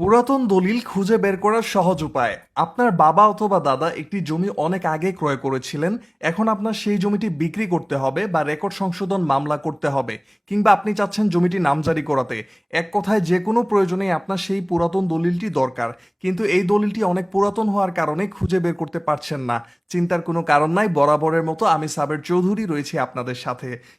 পুরাতন দলিল খুঁজে বের করার সহজ উপায়। আপনার বাবা অথবা দাদা একটি জমি অনেক আগে ক্রয় করেছিলেন, এখন আপনার সেই জমিটি বিক্রি করতে হবে বা রেকর্ড সংশোধন মামলা করতে হবে, কিংবা আপনি চাচ্ছেন জমিটি নামজারি করাতে। এক কথায়, যে কোনো প্রয়োজনে আপনার সেই পুরাতন দলিলটি দরকার, কিন্তু এই দলিলটি অনেক পুরাতন হওয়ার কারণে খুঁজে বের করতে পারছেন না। চিন্তার কোনো কারণ নাই, বরাবরের মতো আমি সাবের চৌধুরী রয়েছি আপনাদের সাথে।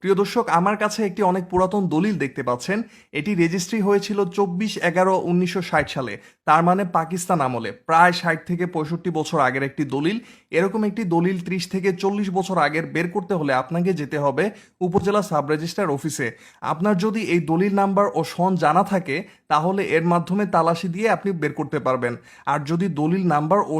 প্রিয় দর্শক, আমার কাছে একটি অনেক পুরাতন দলিল দেখতে পাচ্ছেন। এটি রেজিস্ট্রি হয়েছিল চব্বিশ এগারো উনিশশো ষাট সালে তার মানে পাকিস্তান আমলে প্রায় ষাট থেকে পঁয়ষট্টি বছর আগের একটি দলিল। এরকম একটি দলিল ত্রিশ থেকে চল্লিশ বছর আগের বের করতে হলে আপনাকে যেতে হবে উপজেলা সাব রেজিস্ট্রার অফিসে। আপনার যদি এই দলিল নাম্বার ও সন জানা থাকে, তাহলে এর মাধ্যমে তালাশি দিয়ে আপনি বের করতে পারবেন। আর যদি দলিল নাম্বার ও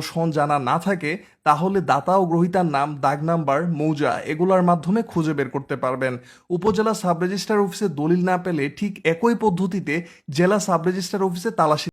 সন জানা না থাকে, তাহলে দাতা ও গ্রহিতার নাম, দাগ নাম্বার, মৌজা এগুলোর মাধ্যমে খুঁজে বের করতে পারবেন। উপজেলা সাব রেজিস্ট্রার অফিসে দলিল না পেলে ঠিক একই পদ্ধতিতে জেলা সাব রেজিস্ট্রার অফিসে তালাশি